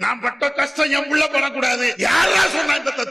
நான் பட்ட கஷ்டம் என் உள்ள படக்கூடாது. யாரா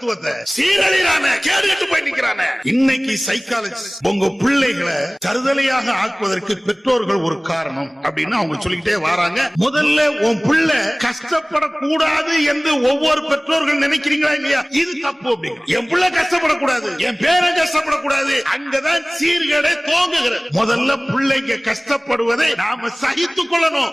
தத்துவத்தை. சீரழிறான கேடுகட்டு போய் நிக்கிறானே. இன்னைக்கு சைக்காலஜி உங்க பிள்ளைகளை தருதலையாக ஆக்குவதற்கு பெற்றோர்கள் ஒரு காரணம் அப்படின்னு அவங்க சொல்லிக்கிட்டே வராங்க. முதல்ல உன் பிள்ளை கஷ்டப்படக்கூடாது என்று ஒவ்வொரு பெற்றோர்கள் நினைக்கிறீங்களா இல்லையா? இது தப்பு அப்படிங்க என் பிள்ளை கஷ்டப்படக்கூடாது என் பேரன் கஷ்டப்படக்கூடாது அங்கதான் சீர்கேடை தோங்குகிறது. முதல்ல பிள்ளைங்க கஷ்டப்படுவதை நாம சகித்துக் கொள்ளணும்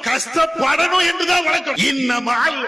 கஷ்டப்படணும் என்றுதான் வழக்கம் இன்னமால்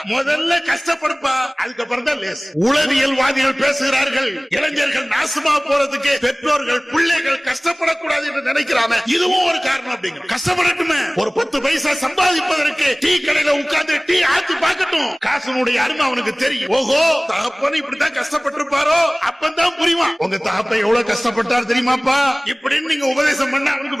முதல்ல கஷ்டப்படுப்பா அதுக்கப்புறம் தான் லேஸ் உளவியல்வாதிகள் பேசுகிறார்கள். இளைஞர்கள் நாசமா போறதுக்கு பெற்றோர்கள் பிள்ளைகள் கஷ்டப்படக்கூடாது என்று நினைக்கிறாங்க. இதுவும் ஒரு காரணம் அப்படிங்க. கஷ்டப்படட்டுமே. ஒரு பத்து பைசா சம்பாதிப்பதற்கு டீ கடையில உட்கார்ந்து டீ ஆத்து பாக்கட்டும் காசனுடைய அருமை அவனுக்கு தெரியும். ஓஹோ தகப்பன் இப்படித்தான் கஷ்டப்பட்டிருப்பாரோ? அப்பதான் புரியுமா? உங்க தகப்பன் எவ்வளவு கஷ்டப்பட்டார் தெரியுமாப்பா? இப்படின்னு நீங்க உபதேசம் பண்ண அவனுக்கு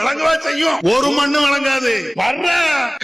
விளங்கவா செய்யும்? ஒரு மண்ணு வழங்காது வர்ற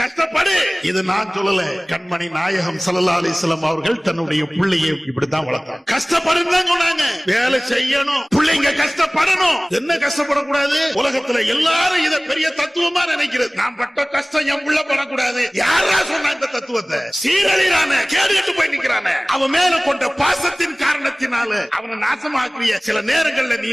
கஷ்டப்படு. இது நான் சொல்லல. கண்மணி நாயகம் சல்லா அலிஸ்லாம் அவர்கள் தன்னுடைய பிள்ளையை இப்படித்தான் வளர்த்தாங்க கஷ்டப்படுன்னு சொன்னாங்க. வேலை செய்யணும். பிள்ளைங்க கஷ்டப்படணும். என்ன கஷ்டப்படக்கூடாது? உலகத்துல எல்லாரும் இத பெரிய தத்துவமா நினைக்கிறது. நான் பட்ட கஷ்டம் என் உள்ள படக்கூடாது. யாரா சொன்னா இந்த தத்துவத்தை? சீரழிறான. கேடுகட்டு போய் நிக்கிறான. அவன் மேல கொண்ட பாசத்தின் காரணத்தினால அவனை நாசமாக்கிய சில நேரங்கள்ல நீ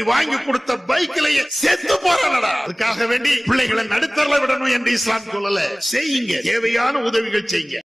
வாங்கி கொடுத்த பைக்கிலேயே செத்து போறானடா. அதுக்காக வேண்டி பிள்ளைகளை நடுத்தரல விடணும் என்று இஸ்லாம் சொல்லல. செய்யுங்க. தேவையான உதவிகள் செய்யுங்க.